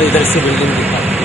और इधर से बिल्डिंग दिखाती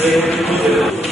Thank you.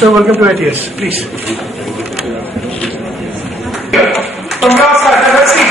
Sir, welcome to ITS. Please. From your side, let's see.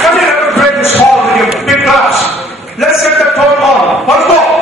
Come here, us break this hall with your big glass. Let's set the tone on. Once more.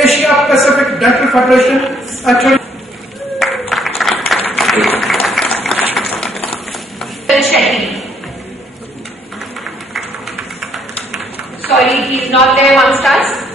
Asia Pacific Dental Federation actually not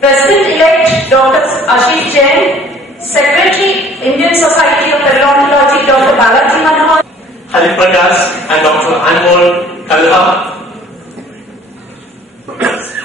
President-elect Dr. Ashish Jain, Secretary, Indian Society of Periodontology Dr. Balaji Manohar, Hari Prakash and Dr. Anmol Kalha.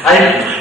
I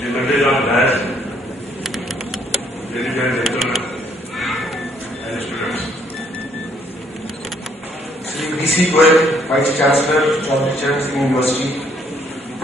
Dignitaries of Dais, ladies and and students. Sri V.C. Goyal, Vice Chancellor, Chaudhry Charan Singh University,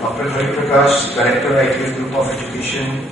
Dr. Hari Prakash, Director, ITS Group of Education,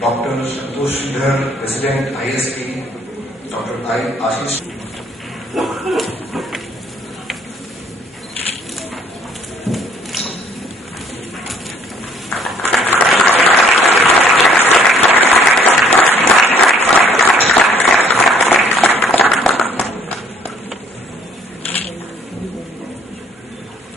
Dr. Santosh Sridhar, President, ISP, Dr. I. Ashish.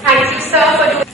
Thank you, sir, for doing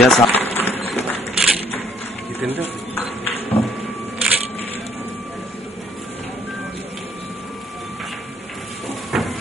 yes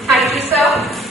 Thank you, sir.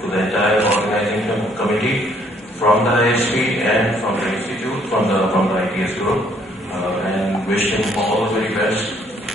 to the entire organizing committee from the ISP and from the institute, from the from the ITS group, uh, and wish him all the very best.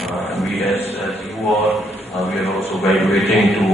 Uh, and we, as, as are, uh, we are also graduating to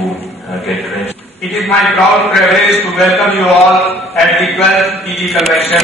uh, get credit. It is my proud privilege to welcome you all at the 12th PG Convention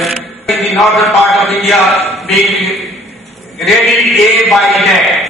in the northern part of India being graded day by day.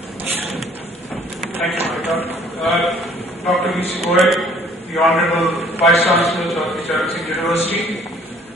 Thank you, Dr. Uh, Dr. V.C. Goyal, the Honorable Vice Chancellor of the Charan Singh University,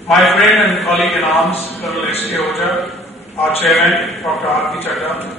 my friend and colleague in arms, Colonel S.K. Oja, our Chairman, Dr. R.P. Chadha,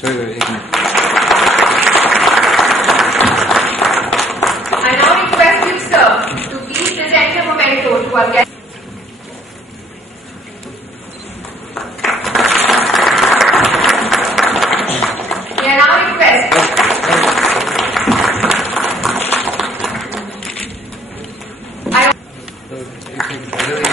sir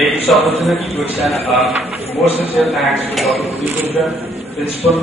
take this opportunity to extend our most sincere thanks to Dr. Deepuja, Principal,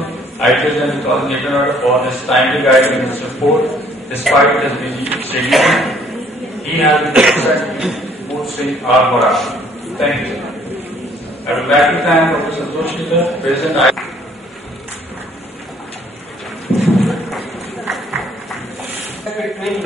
ITS and Nikanada for his timely guidance and support despite his busy schedule. He has been boosting our morale. Thank you. I would like to thank Professor Santosh President I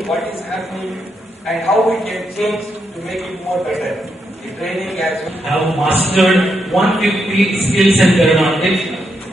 what is happening and how we can change to make it more better. The training as well. Have mastered 150 skills and aeronautics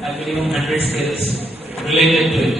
and minimum 100 skills related to it.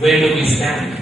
Where do we stand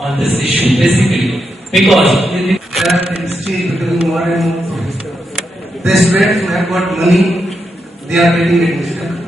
on this issue basically? Because industry becoming more and more sophisticated. The students who have got money, they are getting admission.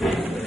Thank you.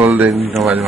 gol del Noval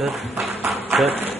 Good. Good.